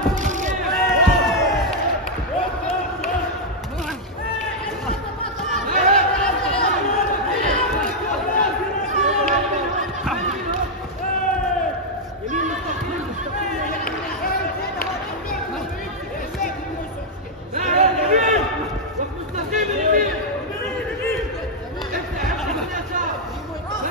Thank you.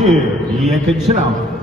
ce e ya kan cirawa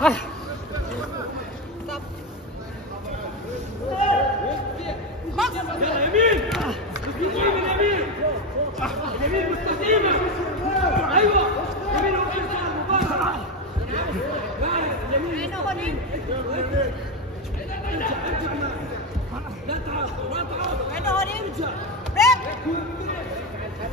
哎。呀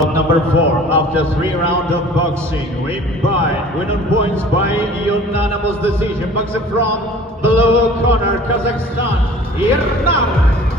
On number four, after three rounds of boxing, we by, win on points by unanimous decision. Boxing from the lower corner, Kazakhstan, Irnam